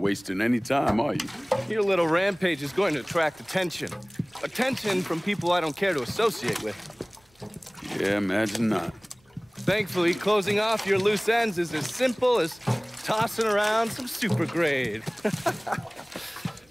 wasting any time, are you? Your little rampage is going to attract attention. Attention from people I don't care to associate with. Yeah, imagine not. Thankfully, closing off your loose ends is as simple as tossing around some super grade.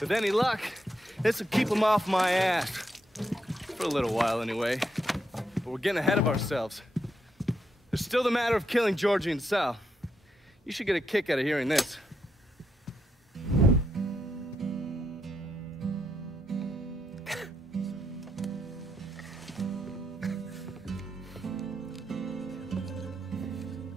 With any luck, this will keep them off my ass. For a little while, anyway. But we're getting ahead of ourselves. There's still the matter of killing Giorgi and Sal. You should get a kick out of hearing this.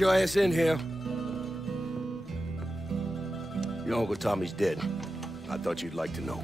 Your ass in here. Your Uncle Tommy's dead. I thought you'd like to know.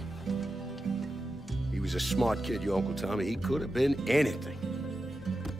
He was a smart kid, your Uncle Tommy. He could have been anything.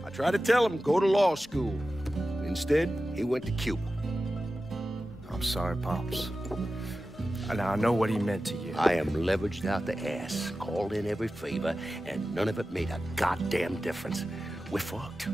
I tried to tell him, go to law school. Instead, he went to Cuba. I'm sorry, Pops. Now, I know what he meant to you. I am leveraged out the ass, called in every favor, and none of it made a goddamn difference. We're fucked.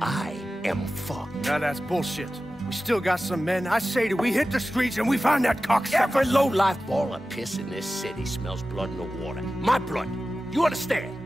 I am fucked. Now that's bullshit. We still got some men. I say that we hit the streets and we find that cocksucker. Every low-life ball of piss in this city smells blood in the water. My blood. You understand?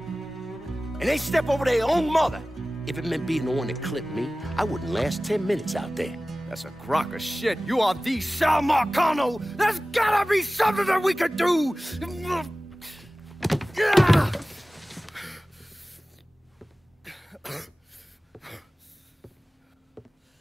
And they step over their own mother. If it meant being the one that clipped me, I wouldn't last ten minutes out there. That's a crock of shit. You are the Sal Marcano. There's gotta be something that we could do. Yeah!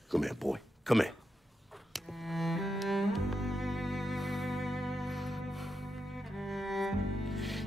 Come here, boy. Come here.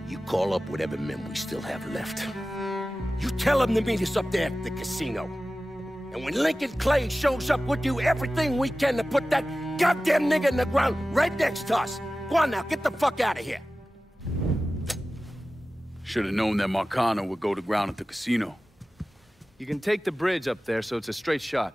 You call up whatever men we still have left. You tell them to meet us up there at the casino. And when Lincoln Clay shows up, we'll do everything we can to put that goddamn nigga in the ground right next to us. Go on now, get the fuck out of here. Should have known that Marcano would go to ground at the casino. You can take the bridge up there, so it's a straight shot.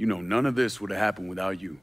You know, none of this would have happened without you.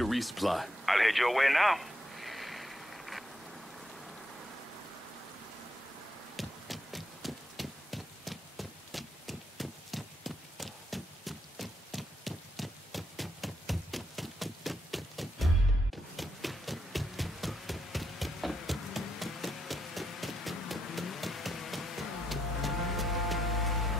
Resupply. I'll head your way now.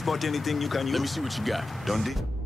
Spot anything you can use? Let me see what you got. Dundee?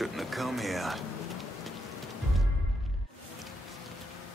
Shouldn't have come here.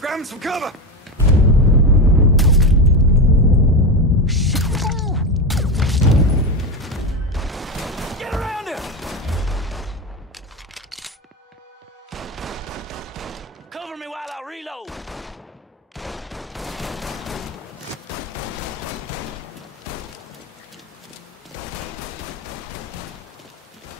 Grab him some cover!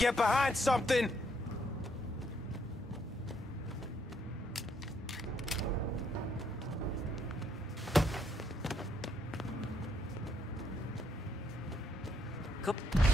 Get behind something! Cover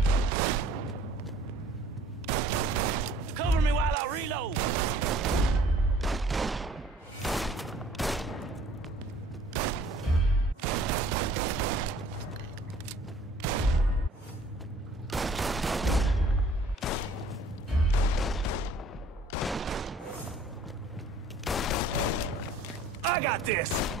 got this!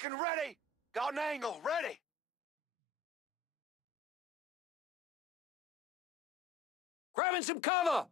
Fucking ready! Got an angle, ready! Grabbing some cover!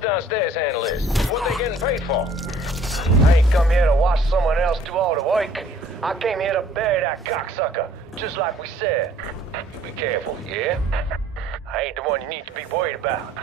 Downstairs handle this. What they getting paid for? I ain't come here to watch someone else do all the work. I came here to bury that cocksucker, just like we said. Be careful, yeah? I ain't the one you need to be worried about.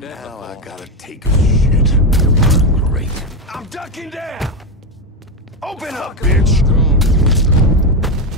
And now I gotta take a shit. Great. I'm ducking down! Open up, bitch!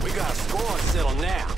We got a score to settle now.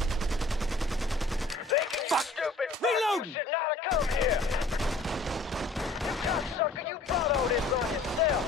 Thinking you stupid fuck, you should not have come here. You cocksucker, you brought all this on yourself.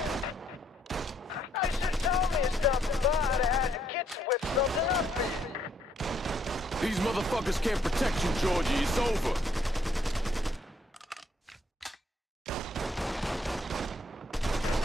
I should told me it's stopping by. I'd have had the kitchen whip something up for you. These motherfuckers can't protect you, Giorgi. It's over.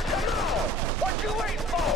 Come on! What you waiting for?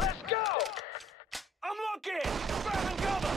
Let's go! I'm looking! Grabbing cover!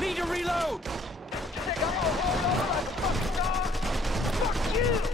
Need to reload! You think I'm gonna roll over like a fucking dog? Fuck you!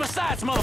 My!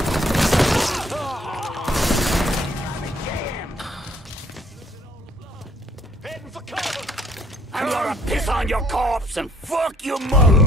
I'm gonna piss on your corpse and fuck your mother!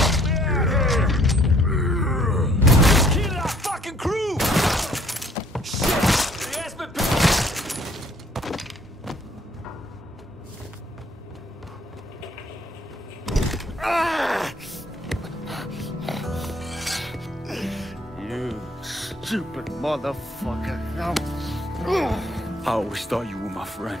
Always thought you were my friend.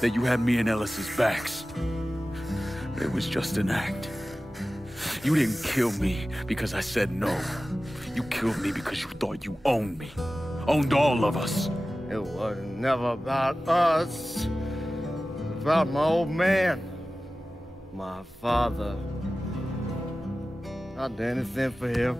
That you had me and Ellis's backs. It was just an act. You didn't kill me because I said no. You killed me because you thought you owned me. Owned all of us. It was never about us. About my old man. My father. I'd do anything for him.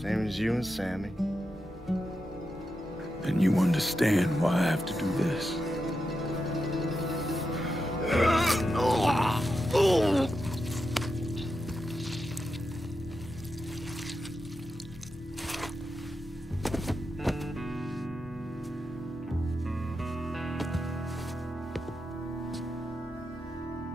Same as you and Sammy. And you understand why I have to do this. Oh, oh.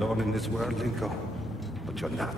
Alone in this world, Linko, but you're not.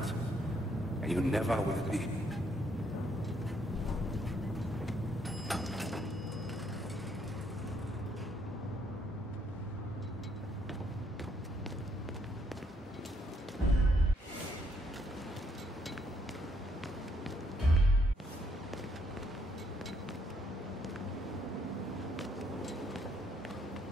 And you never will be.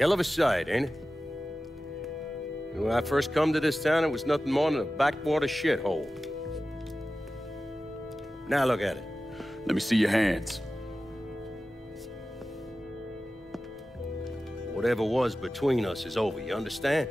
Hell of a sight, ain't it? When I first come to this town, it was nothing more than a backwater shithole. Now look at it. Let me see your hands. Whatever was between us is over, you understand?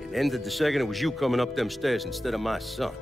It ended the second it was you coming up them stairs instead of my son.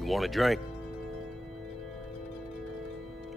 You want a drink?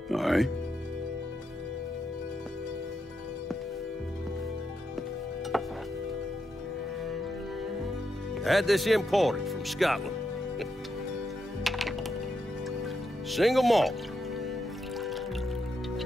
All right. Had this imported from Scotland. Single malt.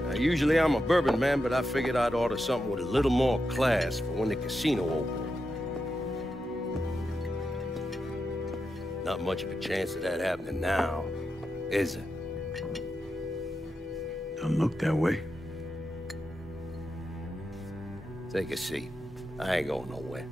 Now, usually I'm a bourbon man, but I figured I'd order something with a little more class for when the casino opened. Not much of a chance of that happening now, is it? Don't look that way. Take a seat. I ain't going nowhere.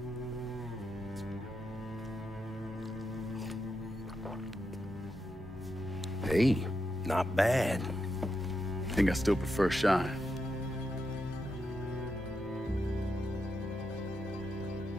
Hey, not bad. I think I still prefer shine.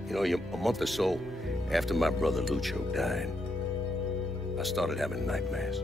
You know, a month or so after my brother Lucho died, I started having nightmares.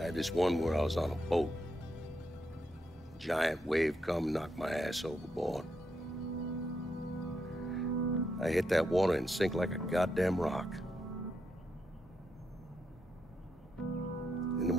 I had this one where I was on a boat. Giant wave come, knocked my ass overboard. I hit that water and sink like a goddamn rock.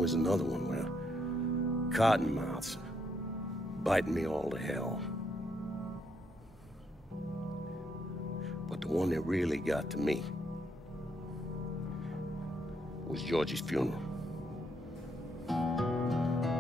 Was another one where cottonmouths biting me all to hell. But the one that really got to me was Giorgi's funeral.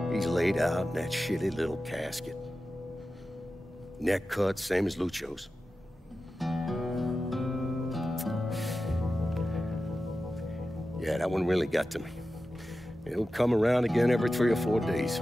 He's laid out in that shitty little casket. Neck cut, same as Lucho's. Yeah, that one really got to me. It'll come around again every three or four days.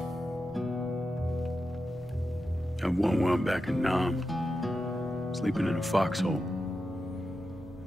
I have one I'm back in Nam, sleeping in a foxhole.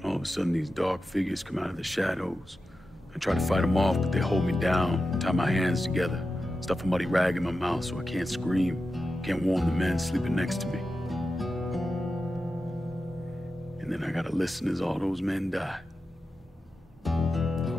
All of a sudden, these dark figures come out of the shadows. I try to fight them off, but they hold me down, tie my hands together, stuff a muddy rag in my mouth so I can't scream, can't warn the men sleeping next to me. And then I gotta listen as all those men die.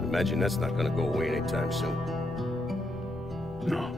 Imagine that's not gonna go away anytime soon. No.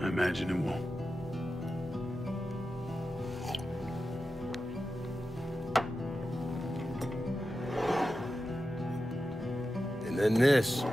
I imagine it won't. And then this.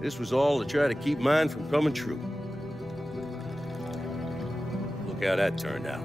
This was all to try to keep mine from coming true. Look how that turned out.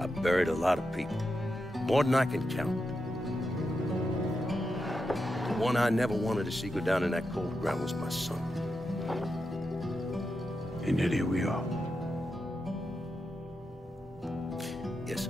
I buried a lot of people. More than I can count. The one I never wanted to see go down in that cold ground was my son. And yet here we are. Yes.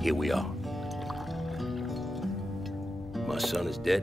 Here we are. My son is dead.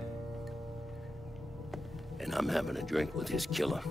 And I'm having a drink with his killer.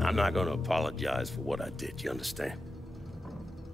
I'm not gonna apologize for what I did, you understand?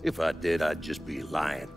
If I did, I'd just be lying.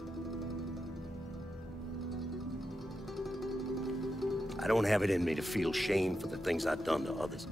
I don't have it in me to feel shame for the things I've done to others.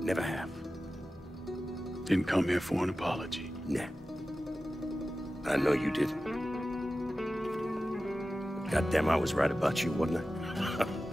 Never have. Didn't come here for an apology. Nah. I know you didn't. Goddamn, I was right about you, wasn't I?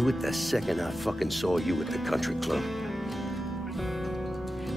knew it the second I fucking saw you at the country club.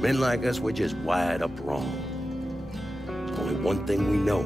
Men like us, we're just wired up wrong. There's only one thing we know.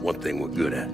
One thing we're good at.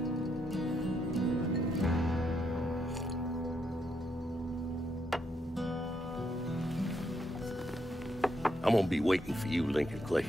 I'm gonna be waiting for you, Lincoln Clay.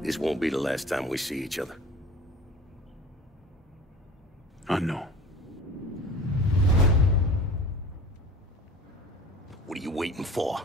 This won't be the last time we see each other. I know. For?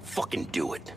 Fucking do it.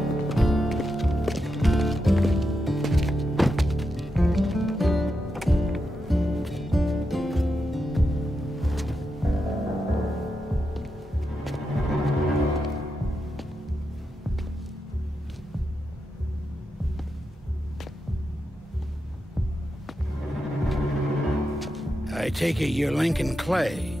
Take it you're Lincoln Clay.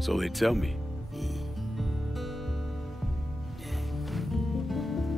So they tell me.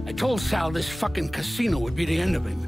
I told Sal this fucking casino would be the end of him.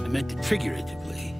I meant it figuratively.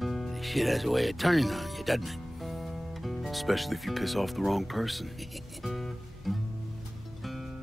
This shit has a way of turning on you, doesn't it? Especially if you piss off the wrong person.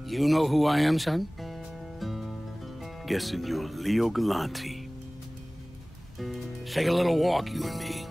You know who I am, son? Guessing you're Leo Galante. Let's take a little walk, you and me.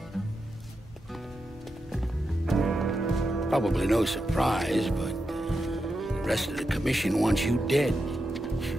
Probably no surprise, but the rest of the commission wants you dead.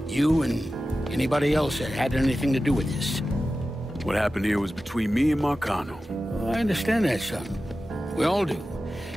You and anybody else that had anything to do with this. What happened here was between me and Marcano. Well, I understand that, son. We all do.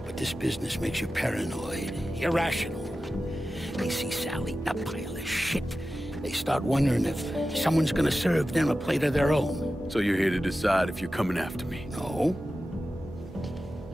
But this business makes you paranoid, irrational. They see Sally, a pile of shit. Start wondering if someone's gonna serve them a plate of their own. So you're here to decide if you're coming after me? No.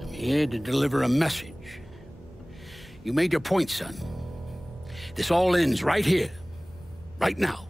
I'm here to deliver a message. You made your point, son. This all ends right here. Right now.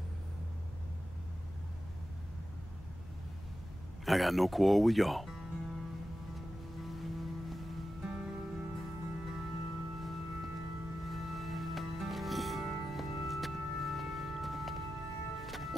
I got no quarrel with y'all.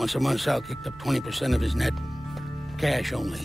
Once a month, Sal kicked up 20% of his net. Cash only.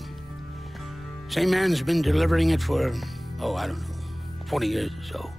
Same man's been delivering it for, oh, I don't know, 20 years or so.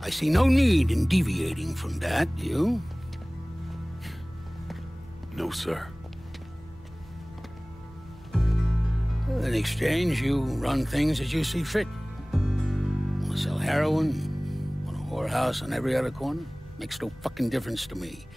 I see no need in deviating from that, you? No, sir. In exchange, you run things as you see fit. Want to sell heroin? Want a whorehouse on every other corner? Makes no fucking difference to me.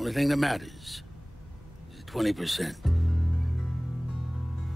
The only thing that matters is 20%.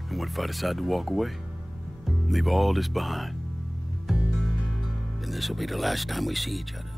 And what if I decide to walk away? Leave all this behind? Then this will be the last time we see each other.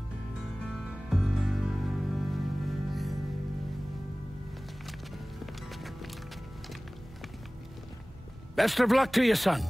Best of luck to you, son.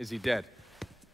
Is he dead?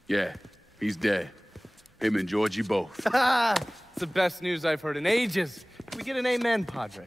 Yeah, he's dead. Him and Giorgi both. it's the best news I've heard in ages. Can we get an amen, Padre?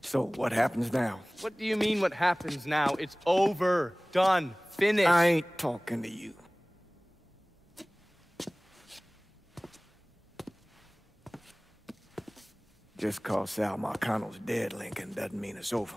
So what happens now? What do you mean what happens now? It's over. Done. Finished. I ain't talking to you. Just cause Sal Marcano's dead, Lincoln, doesn't mean it's over.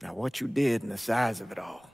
Now, what you did and the size of it all,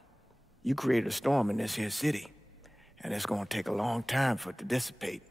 you created a storm in this here city, and it's gonna take a long time for it to dissipate,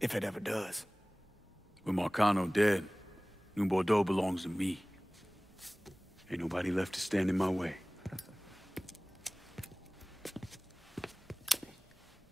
if it ever does. With Marcano dead, New Bordeaux belongs to me. Ain't nobody left to stand in my way.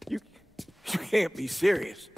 You, you can't be serious.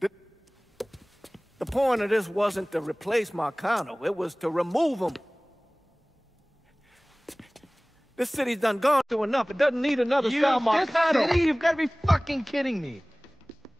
The, the point of this wasn't to replace Marcano, it was to remove him. This city's done gone through enough. It doesn't need another You, Sal this Marcano. city? You've got to be fucking kidding me.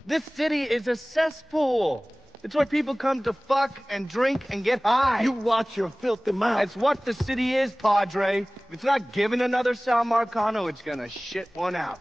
This city is a cesspool. It's where people come to fuck and drink and get high. You watch your filthy mouth. It's what the city is, Padre. If it's not giving another Sal Marcano, it's gonna shit one out.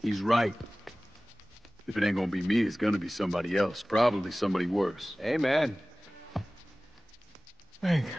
He's right. If it ain't gonna be me, it's gonna be somebody else. Probably somebody worse. Amen. Thank You,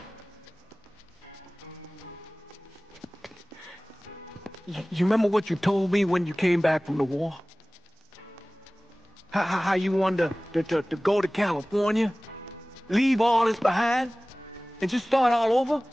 you remember what you told me when you came back from the war? How, how, how you wanted to, to, to go to California, leave all this behind, and just start all over?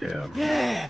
Yeah. Yeah.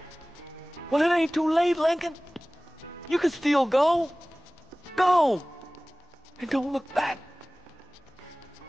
Well, it ain't too late, Lincoln. You can still go. Go. And don't look back.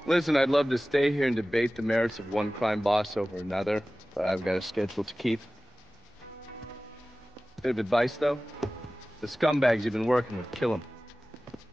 Listen, I'd love to stay here and debate the merits of one crime boss over another, but I've got a schedule to keep. Bit of advice, though. The scumbags you've been working with, kill them.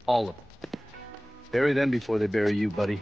All of them. Bury them before they bury you, buddy.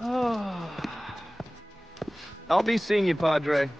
Oh. I'll be seeing you, Padre.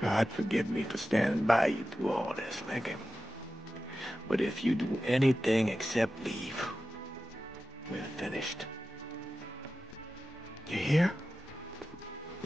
God forgive me for standing by you through all this, Lincoln. But if you do anything except leave, we're finished. You hear?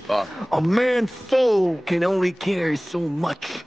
Bob. A man's soul can only carry so much.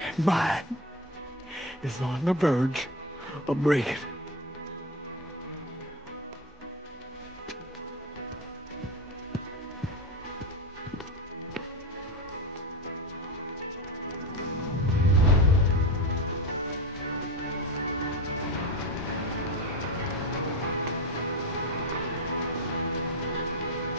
And mine is on the verge of breaking.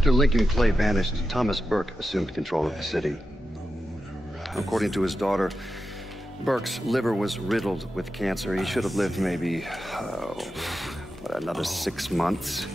After Lincoln Clay vanished, Thomas Burke assumed control of the city. According to his daughter, Burke's liver was riddled with cancer. He should have lived maybe, oh, what, another six months.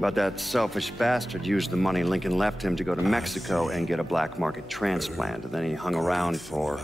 But that selfish bastard used the money Lincoln left him to go to Mexico and get a black market transplant. And then he hung around for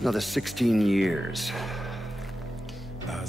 another 16 years.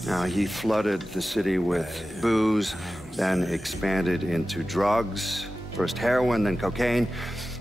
Now, he flooded the city with booze, then expanded into drugs, first heroin, then cocaine.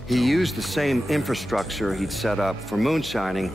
He used the same infrastructure he'd set up for moonshining,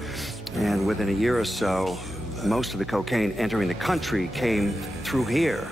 and within a year or so, most of the cocaine entering the country came through here.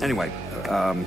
Anyway, um,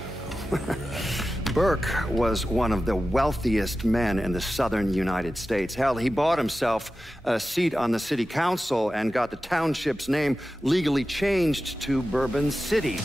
Burke was one of the wealthiest men in the southern United States. Hell, he bought himself a seat on the city council and got the township's name legally changed to Bourbon City.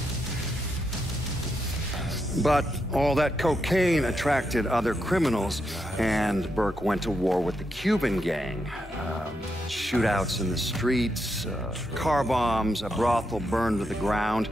But all that cocaine attracted other criminals, and Burke went to war with the Cuban gang. Um, shootouts in the streets, uh, car bombs, a brothel burned to the ground.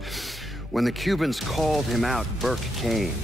When the Cubans called him out, Burke came,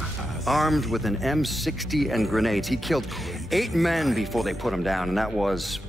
armed with an M60 and grenades. He killed eight men before they put him down, and that was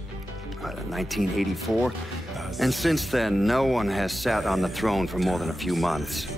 uh, 1984. And since then, no one has sat on the throne for more than a few months.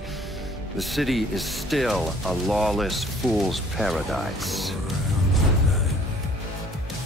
The city is still a lawless fool's paradise.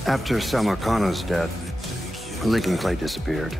After Sal Marcano's death, Lincoln Clay disappeared.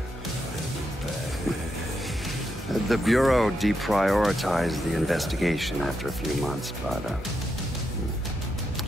The Bureau deprioritized the investigation after a few months, but uh,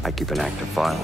I keep an active file.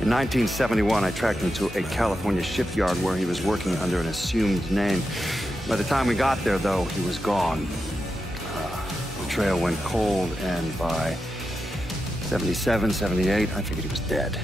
In 1971, I tracked him to a California shipyard where he was working under an assumed name. By the time we got there, though, he was gone The trail went cold, and by 77, 78, I figured he was dead.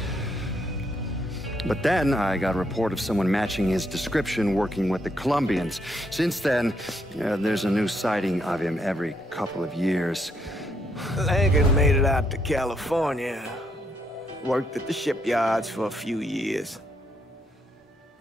But then I got a report of someone matching his description working with the Colombians. Since then, uh, there's a new sighting of him every couple of years. Lincoln made it out to California. Worked at the shipyards for a few years.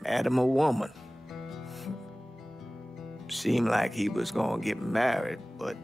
Met him a woman. Seemed like he was gonna get married, but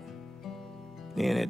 then it...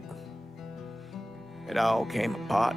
It all came apart.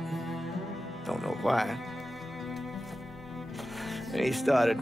Don't know why. And he started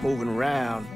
moving around.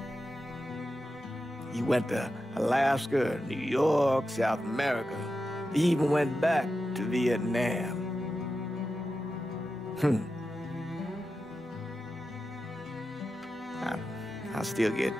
He went to Alaska, New York, South America. He even went back to Vietnam. Hmm. I, I still get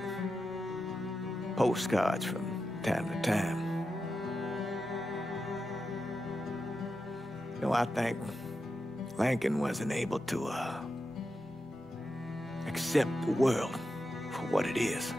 postcards from time to time. You know, I think Lincoln wasn't able to, uh, accept the world for what it is,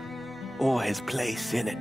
or his place in it.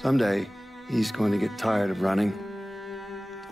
Someday, he's going to get tired of running,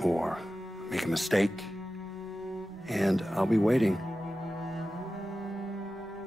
or make a mistake, and I'll be waiting.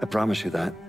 I promise you that.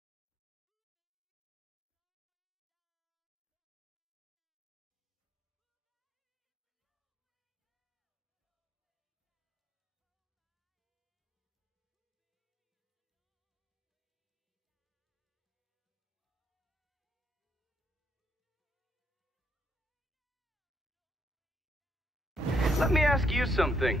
Something.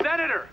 Senator!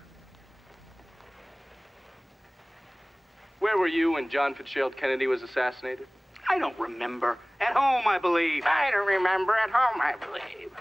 Where were you when John Fitzgerald Kennedy was assassinated? I don't remember. At home, I believe. I don't remember. At home, I believe.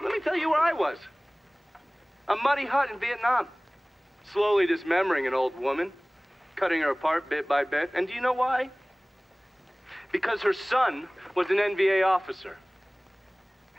Let me tell you where I was. A muddy hut in Vietnam. Slowly dismembering an old woman, cutting her apart bit by bit. And do you know why? Because her son was an NVA officer.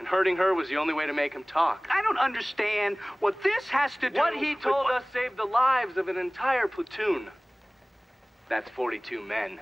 And hurting her was the only way to make him talk. I don't understand what this has to do What he told us saved the lives of an entire platoon. That's 42 men.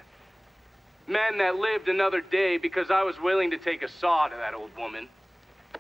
Men that lived another day because I was willing to take a saw to that old woman.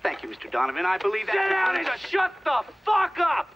Thank you, Mr. Donovan. I believe that. Sit down and shut the fuck up!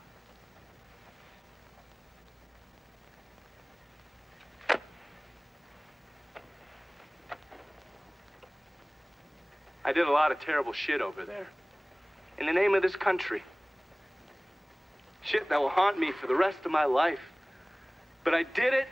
I did a lot of terrible shit over there. In the name of this country. Shit that will haunt me for the rest of my life. But I did it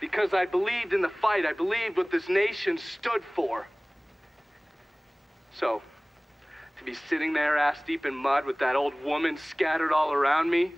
because I believed in the fight. I believed what this nation stood for. So, to be sitting there ass deep in mud with that old woman scattered all around me,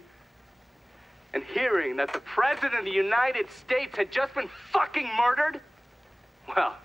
and hearing that the President of the United States had just been fucking murdered, well,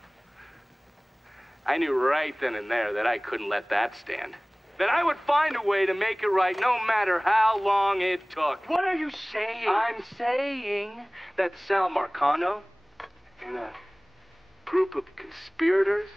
I knew right then and there that I couldn't let that stand. That I would find a way to make it right no matter how long it took. What are you saying? I'm saying that Sal Marcano and a group of conspirators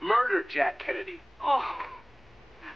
murdered Jack Kennedy. Oh,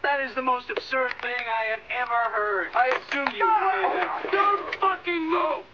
that is the most absurd thing I have ever heard. I assume you would. Don't fucking move!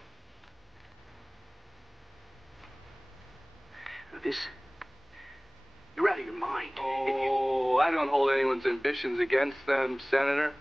This. You're out of your mind. Oh, I don't hold anyone's ambitions against them, Senator.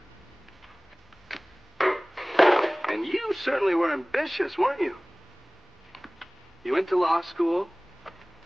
And you certainly were ambitious, weren't you? You went to law school,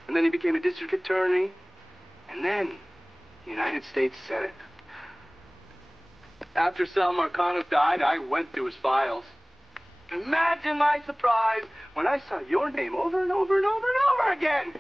and then you became a district attorney, and then United States Senate. After Sal Marcano died, I went through his files. Imagine my surprise when I saw your name over and over and over and over again.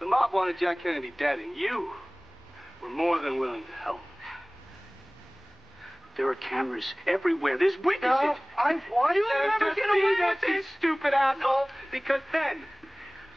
The mob wanted Jack Kennedy dead, and you were more than willing to help. There are cameras everywhere. There's witnesses. No, I want never to get away with you this. stupid asshole, because then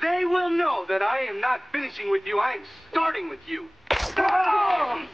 they will know that I am not finishing with you. I am starting with you. Oh!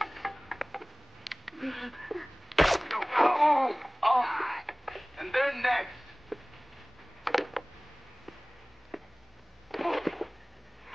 Oh, oh. And they're next.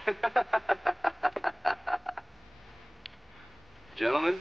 Gentlemen,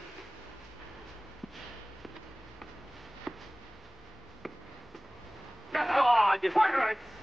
Oh.